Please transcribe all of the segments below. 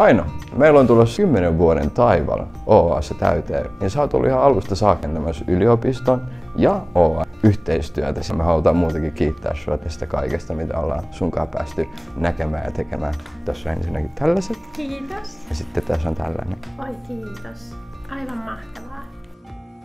Aino, meillä on tulossa 10 vuoden taival OAssa täyteen, ja sä oot ollut ihan alusta saakka yliopiston ja OA yhteistyötä. Me halutaan muutenkin kiittää sua tästä kaikesta, mitä ollaan sunkaan päästy näkemään ja tekemään. Tässä on ensinnäkin tällaiset. Kiitos. Ja sitten tässä on tällainen. Oi kiitos. Aivan mahtavaa.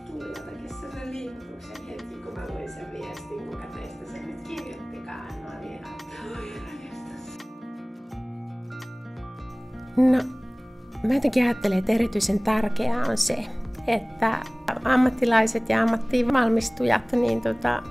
Tuli jotenkin sellainen liikutuksen hetki, kun mä luin sen viestin, kuka teistä sen nyt kirjoittikaan. No, mä jotenkin ajattelen, että erityisen tärkeää on se, että ammattilaiset ja ammattiin valmistujat niin tota,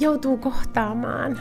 joutuu kohtaamaan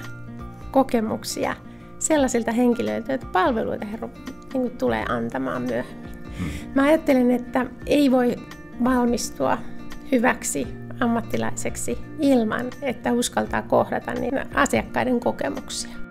kokemuksia sellaisilta henkilöiltä, joita palveluita he niin tulee antamaan myöhemmin. Mä ajattelen, että ei voi valmistua hyväksi ammattilaiseksi ilman, että uskaltaa kohdata niin asiakkaiden kokemuksia.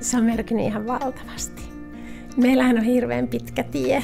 Se on merkinnyt ihan valtavasti. Meillähän on hirveän pitkä tie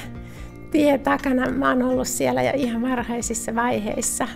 tie takana. Mä oon ollut siellä jo ihan varhaisissa vaiheissa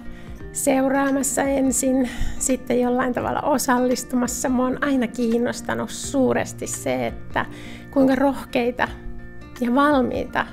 seuraamassa ensin, sitten jollain tavalla osallistumassa. Mua on aina kiinnostanut suuresti se, että kuinka rohkeita ja valmiita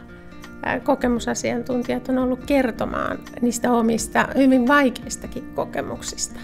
kokemusasiantuntijat on ollut kertomaan niistä omista hyvin vaikeistakin kokemuksista.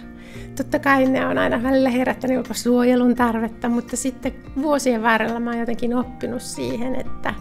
Totta kai ne on aina välillä herättänyt jopa suojelun tarvetta, mutta sitten vuosien varrella mä oon jotenkin oppinut siihen, että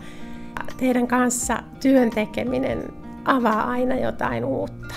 teidän kanssa työn tekeminen avaa aina jotain uutta.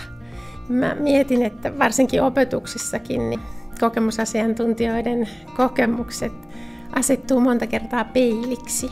Mä mietin, että varsinkin opetuksissakin niin kokemusasiantuntijoiden kokemukset asettuu monta kertaa peiliksi.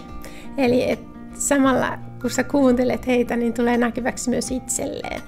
Eli et samalla kun sä kuuntelet heitä, niin tulee näkyväksi myös itselleen.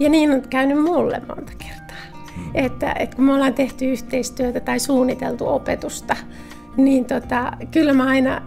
Ja niin on käynyt mulle monta kertaa. Että, että kun me ollaan tehty yhteistyötä tai suunniteltu opetusta, niin tota, kyllä mä aina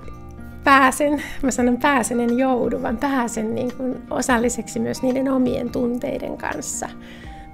pääsen, mä sanon pääsen, en joudu, vaan pääsen niin kuin osalliseksi myös niiden omien tunteiden kanssa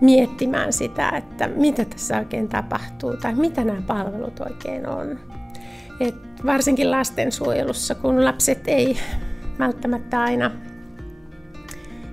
miettimään sitä, että mitä tässä oikein tapahtuu tai mitä nämä palvelut oikein on. Et varsinkin lastensuojelussa, kun lapset ei välttämättä aina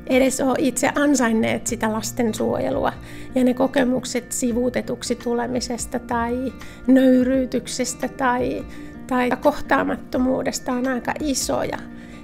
edes ole itse ansainneet sitä lastensuojelua ja ne kokemukset sivuutetuksi tulemisesta tai nöyryytyksestä tai tai kohtaamattomuudesta on aika isoja,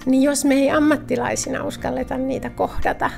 niin jos me ei ammattilaisina uskalleta niitä kohdata,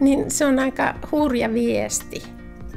niin se on aika hurja viesti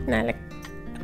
näille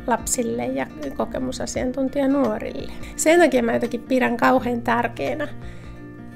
lapsille ja kokemusasiantuntijanuorille. Sen takia mä jotenkin pidän kauhean tärkeänä,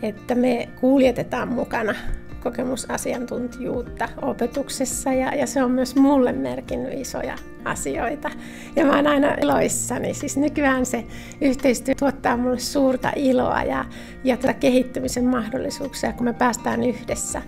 että me kuljetetaan mukana kokemusasiantuntijuutta opetuksessa ja, ja se on myös mulle merkinnyt isoja asioita. Ja mä oon aina iloissani. Siis nykyään se yhteistyö tuottaa mulle suurta iloa ja, ja tätä kehittymisen mahdollisuuksia, kun me päästään yhdessä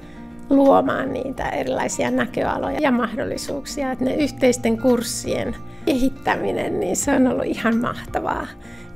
luomaan niitä erilaisia näköaloja ja mahdollisuuksia. Että ne yhteisten kurssien kehittäminen, niin se on ollut ihan mahtavaa.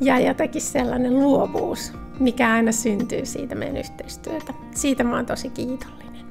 Ja jotenkin sellainen luovuus, mikä aina syntyy siitä meidän yhteistyötä. Siitä mä oon tosi kiitollinen.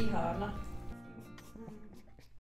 Ihana.